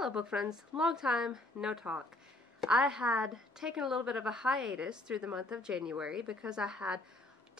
Hello, book friends. Long time no talk. I had taken a little bit of a hiatus through the month of January because I had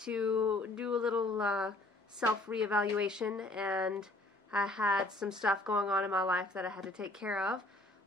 to do a little uh, self reevaluation and I had some stuff going on in my life that I had to take care of.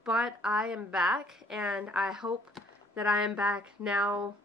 But I am back and I hope that I am back now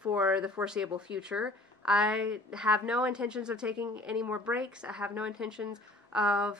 for the foreseeable future. I have no intentions of taking any more breaks. I have no intentions of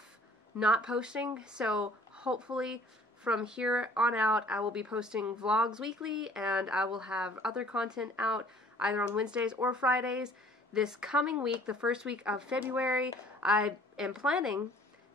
not posting. So hopefully from here on out I will be posting vlogs weekly and I will have other content out either on Wednesdays or Fridays. This coming week, the first week of February, I am planning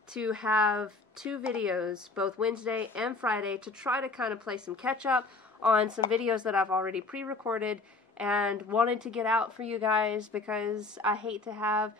to have two videos, both Wednesday and Friday, to try to kind of play some catch up on some videos that I've already pre recorded and wanted to get out for you guys because I hate to have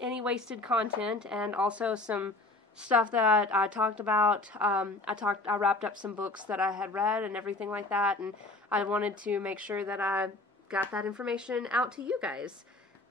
any wasted content and also some stuff that I talked about. Um, I talked, I wrapped up some books that I had read and everything like that, and I wanted to make sure that I got that information out to you guys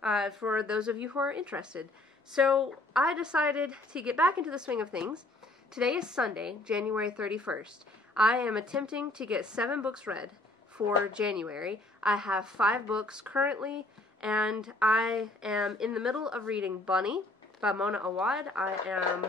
uh, for those of you who are interested. So I decided to get back into the swing of things. Today is Sunday, January 31st. I am attempting to get seven books read for January. I have five books currently, and I am in the middle of reading Bunny by Mona Awad. I am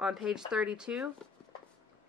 on page 32,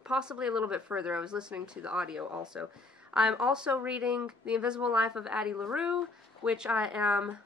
possibly a little bit further. I was listening to the audio also. I'm also reading The Invisible Life of Addie LaRue, which I am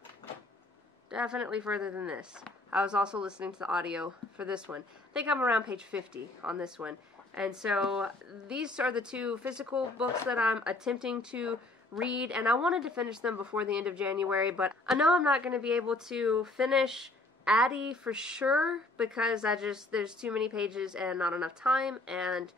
definitely further than this. I was also listening to the audio for this one. I think I'm around page 50 on this one. And so these are the two physical books that I'm attempting to read, and I wanted to finish them before the end of January, but I know I'm not going to be able to finish Addie for sure because I just there's too many pages and not enough time, and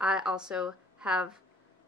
I also have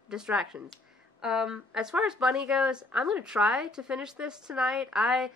distractions. Um, as far as Bunny goes, I'm going to try to finish this tonight. I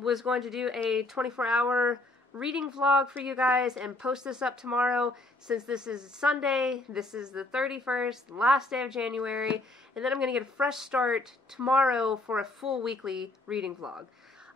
was going to do a 24 hour reading vlog for you guys and post this up tomorrow since this is Sunday. This is the 31st, last day of January, and then I'm going to get a fresh start tomorrow for a full weekly reading vlog.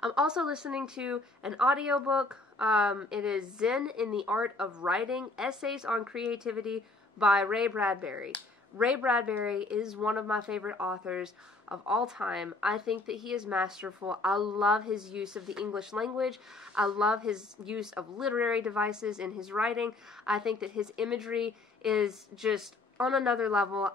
I'm also listening to an audiobook. Um, it is Zen in the Art of Writing Essays on Creativity by Ray Bradbury. Ray Bradbury is one of my favorite authors of all time. I think that he is masterful. I love his use of the English language. I love his use of literary devices in his writing. I think that his imagery is just on another level.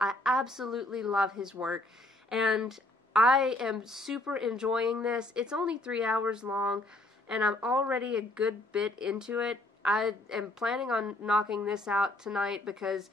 I absolutely love his work. And I am super enjoying this. It's only three hours long, and I'm already a good bit into it. I am planning on knocking this out tonight because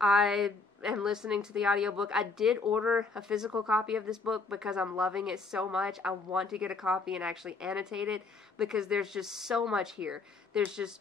I am listening to the audiobook. I did order a physical copy of this book because I'm loving it so much. I want to get a copy and actually annotate it because there's just so much here. There's just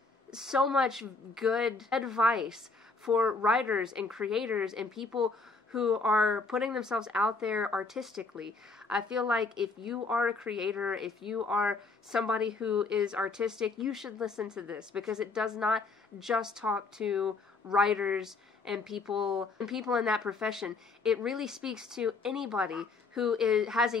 so much good advice for writers and creators and people who are putting themselves out there artistically. I feel like if you are a creator, if you are somebody who is artistic, you should listen to this because it does not just talk to writers and people and people in that profession. It really speaks to anybody who is has a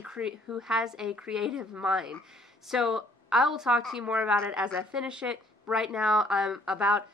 cre- who has a creative mind. So I will talk to you more about it as I finish it. Right now, I'm about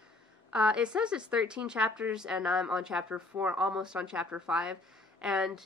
uh, it says it's 13 chapters, and I'm on chapter 4, almost on chapter 5, and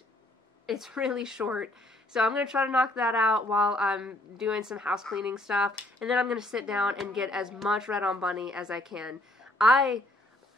it's really short. So I'm going to try to knock that out while I'm doing some house cleaning stuff, and then I'm going to sit down and get as much read on Bunny as I can. I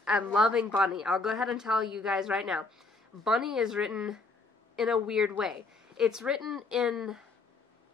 am loving Bunny. I'll go ahead and tell you guys right now. Bunny is written in a weird way. It's written in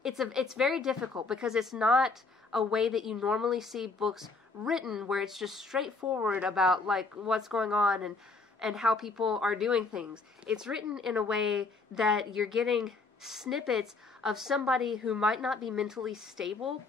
it's a it's very difficult because it's not a way that you normally see books written where it's just straightforward about like what's going on and and how people are doing things. It's written in a way that you're getting snippets of somebody who might not be mentally stable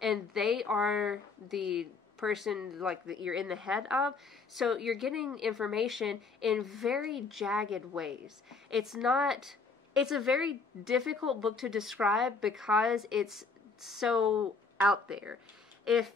and they are the person like that you're in the head of. So you're getting information in very jagged ways. It's not it's a very difficult book to describe because it's so out there. If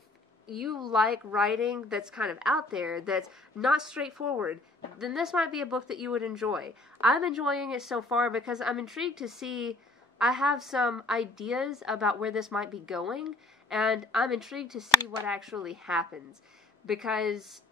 you like writing that's kind of out there, that's not straightforward, then this might be a book that you would enjoy. I'm enjoying it so far because I'm intrigued to see. I have some ideas about where this might be going, and I'm intrigued to see what actually happens because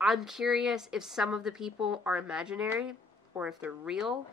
I'm curious if some of the people are imaginary or if they're real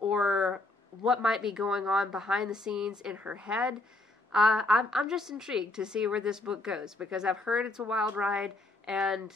or what might be going on behind the scenes in her head. Uh, I'm, I'm just intrigued to see where this book goes because I've heard it's a wild ride and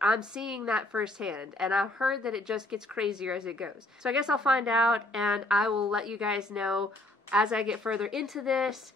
I'm seeing that firsthand, and I've heard that it just gets crazier as it goes. So I guess I'll find out, and I will let you guys know as I get further into this.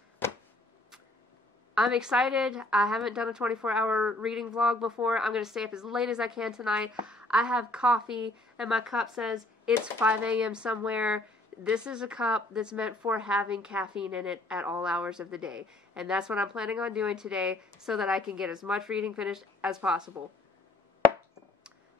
I'm excited. I haven't done a 24 hour reading vlog before. I'm going to stay up as late as I can tonight. I have coffee, and my cup says it's 5 a.m. somewhere. This is a cup that's meant for having caffeine in it at all hours of the day. And that's what I'm planning on doing today so that I can get as much reading finished as possible.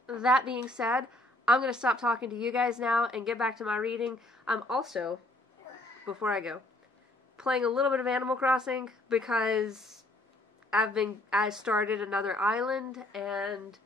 That being said, I'm going to stop talking to you guys now and get back to my reading. I'm also, before I go, playing a little bit of Animal Crossing because I've been I started another island and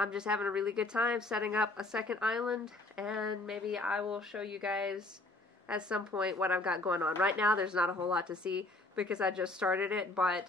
I'm just having a really good time setting up a second island and maybe I will show you guys at some point what I've got going on. Right now there's not a whole lot to see because I just started it, but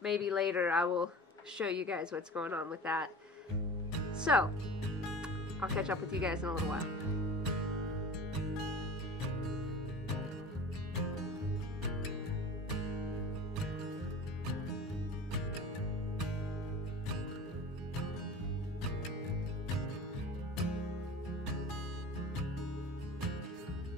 maybe later I will show you guys what's going on with that. So, I'll catch up with you guys in a little while.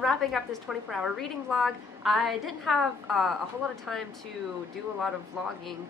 I'm wrapping up this 24 hour reading vlog. I didn't have uh, a whole lot of time to do a lot of vlogging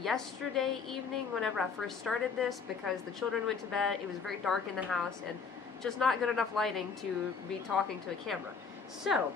yesterday evening whenever I first started this because the children went to bed, it was very dark in the house and just not good enough lighting to be talking to a camera. So,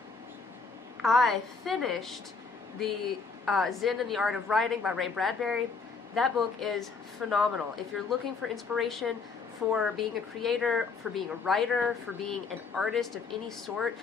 I finished the uh, Zen and the Art of Writing by Ray Bradbury. That book is phenomenal. If you're looking for inspiration for being a creator, for being a writer, for being an artist of any sort,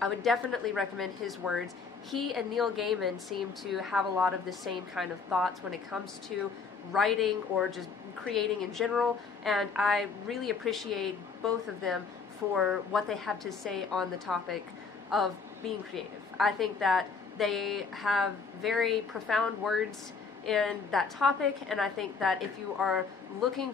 I would definitely recommend his words. He and Neil Gaiman seem to have a lot of the same kind of thoughts when it comes to writing or just creating in general, and I really appreciate both of them for what they have to say on the topic of being creative. I think that they have very profound words in that topic, and I think that if you are looking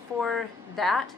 for that,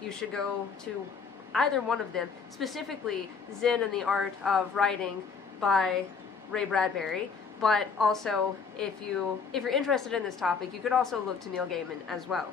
you should go to either one of them, specifically Zen and the Art of Writing by Ray Bradbury. But also, if you if you're interested in this topic, you could also look to Neil Gaiman as well.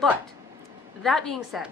But that being said,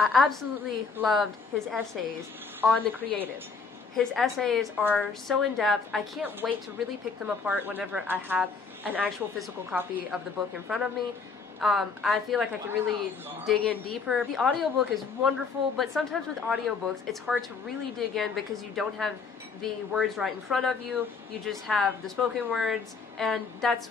I absolutely loved his essays on the creative. His essays are so in depth. I can't wait to really pick them apart whenever I have an actual physical copy of the book in front of me. Um, I feel like I can really dig in deeper. The audiobook is wonderful, but sometimes with audiobooks, it's hard to really dig in because you don't have the words right in front of you. You just have the spoken words, and that's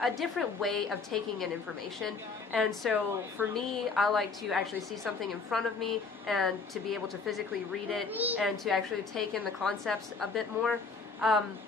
a different way of taking in information. And so for me, I like to actually see something in front of me and to be able to physically read it and to actually take in the concepts a bit more. Um,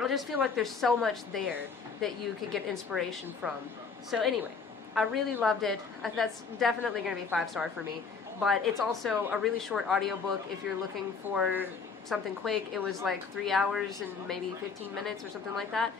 I just feel like there's so much there that you could get inspiration from. So anyway, I really loved it. Uh, That's definitely going to be five star for me. But it's also a really short audiobook if you're looking for something quick. It was like three hours and maybe 15 minutes or something like that.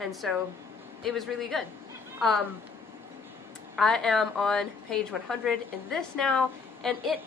And so it was really good. Um, I am on page 100 in this now, and it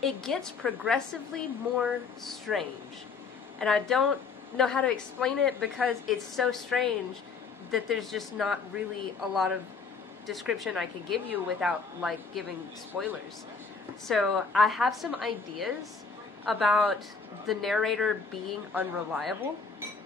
it gets progressively more strange. And I don't know how to explain it because it's so strange that there's just not really a lot of description I could give you without like giving spoilers. So I have some ideas about the narrator being unreliable.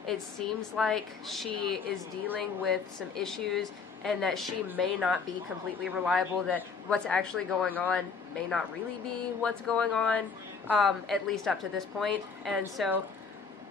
It seems like she is dealing with some issues and that she may not be completely reliable, that what's actually going on may not really be what's going on, um, at least up to this point. And so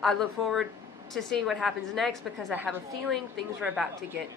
I look forward to seeing what happens next because I have a feeling things are about to get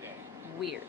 weird.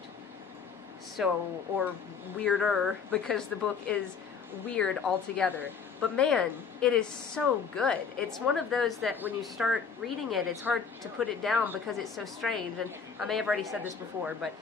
So, or weirder because the book is weird altogether. But man, it is so good. It's one of those that when you start reading it, it's hard to put it down because it's so strange. And I may have already said this before, but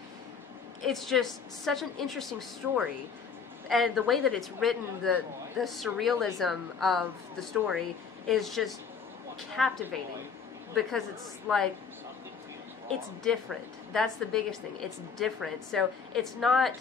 it's just such an interesting story. And the way that it's written, the, the surrealism of the story is just captivating because it's like it's different. That's the biggest thing. It's different. So it's not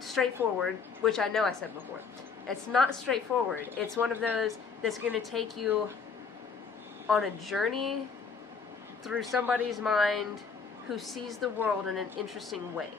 straightforward, which I know I said before. It's not straightforward. It's one of those that's going to take you on a journey through somebody's mind who sees the world in an interesting way.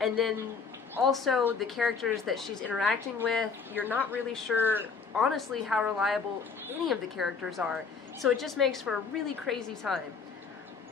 And then also the characters that she's interacting with, you're not really sure honestly how reliable any of the characters are. So it just makes for a really crazy time.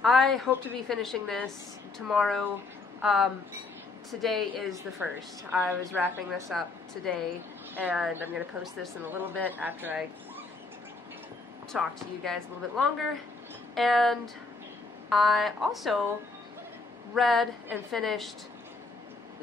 I hope to be finishing this tomorrow. Um, today is the first. I was wrapping this up today, and I'm going to post this in a little bit after I talk to you guys a little bit longer. And I also read and finished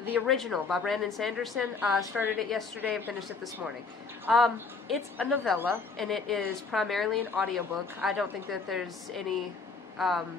the original by Brandon Sanderson. Uh, started it yesterday and finished it this morning. Um, it's a novella, and it is primarily an audiobook. I don't think that there's any um,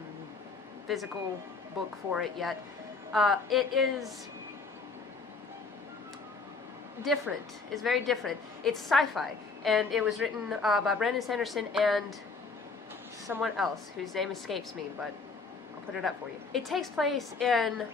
physical book for it yet. Uh, it is different. It's very different. It's sci-fi, and it was written uh, by Brandon Sanderson and someone else whose name escapes me, but I'll put it up for you. It takes place in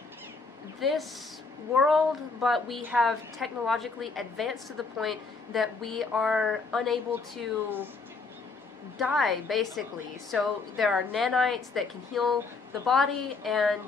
this world, but we have technologically advanced to the point that we are unable to die, basically. So there are nanites that can heal the body, and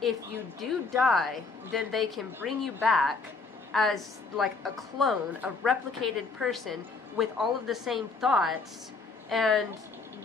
if you do die, then they can bring you back as like a clone, a replicated person with all of the same thoughts, and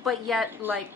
but yet like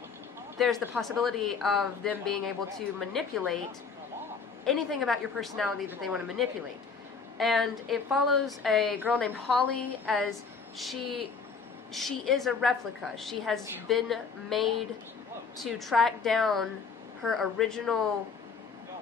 there's the possibility of them being able to manipulate anything about your personality that they want to manipulate. And it follows a girl named Holly as she she is a replica. She has been made to track down her original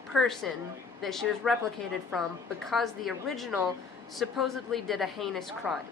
person that she was replicated from because the original supposedly did a heinous crime.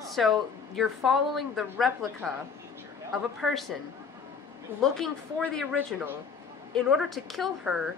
So you're following the replica of a person looking for the original in order to kill her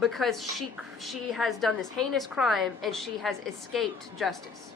because she she has done this heinous crime and she has escaped justice.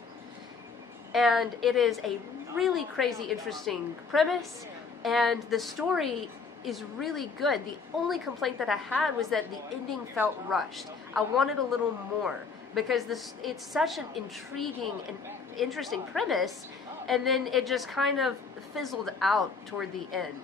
And it is a really crazy interesting premise and the story is really good. The only complaint that I had was that the ending felt rushed. I wanted a little more because this it's such an intriguing and interesting premise and then it just kind of fizzled out toward the end.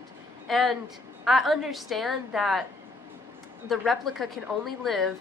And I understand that the replica can only live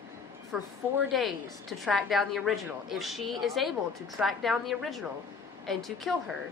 for four days to track down the original. If she is able to track down the original and to kill her,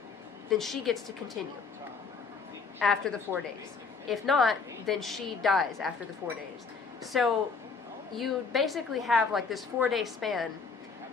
then she gets to continue after the four days. If not, then she dies after the four days. So you basically have like this four day span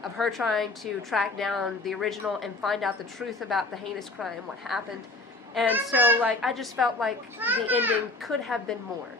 of her trying to track down the original and find out the truth about the heinous crime, what happened. And so, like, I just felt like the ending could have been more.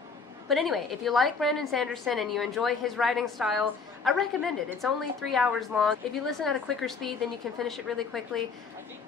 But anyway, if you like Brandon Sanderson and you enjoy his writing style, I recommend it. It's only three hours long. If you listen at a quicker speed, then you can finish it really quickly.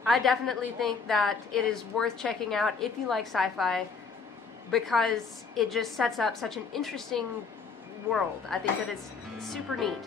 I definitely think that it is worth checking out if you like sci fi because it just sets up such an interesting world. I think that it's super neat.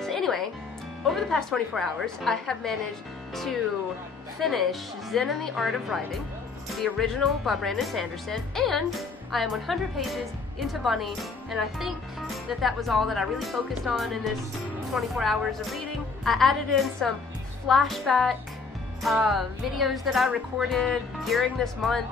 So, anyway, over the past 24 hours, I have managed to finish Zen and the Art of Writing, the original by Brandon Sanderson, and I am 100 pages into Bunny, and I think that that was all that I really focused on in this 24 hours of reading. I added in some flashback uh, videos that I recorded during this month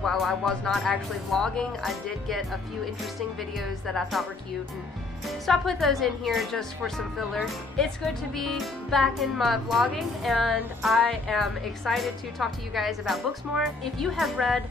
while I was not actually vlogging. I did get a few interesting videos that I thought were cute, and so I put those in here just for some filler. It's good to be back in my vlogging, and I am excited to talk to you guys about books more. If you have read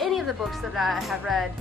any of the books that I have read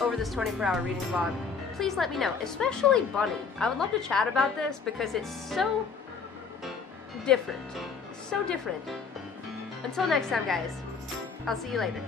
over this 24 hour reading vlog, please let me know, especially Bunny. I would love to chat about this because it's so different. So different. Until next time, guys, I'll see you later.